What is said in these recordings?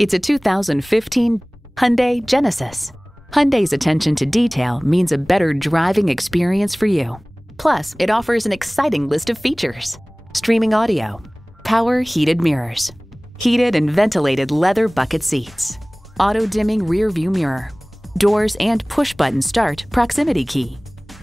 It's a 2015 Hyundai Genesis. Hyundai's attention to detail means a better driving experience for you. Plus, it offers an exciting list of features. Streaming audio, power heated mirrors, heated and ventilated leather bucket seats, auto dimming rear view mirror, doors and push button start proximity key,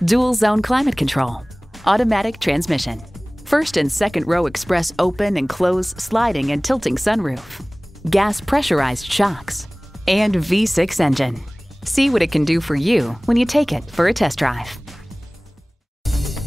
dual zone climate control, automatic transmission, first and second row express open and close sliding and tilting sunroof, gas pressurized shocks, and V6 engine. See what it can do for you when you take it for a test drive.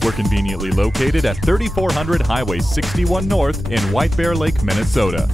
We're conveniently located at 3400 Highway 61 North in White Bear Lake, Minnesota.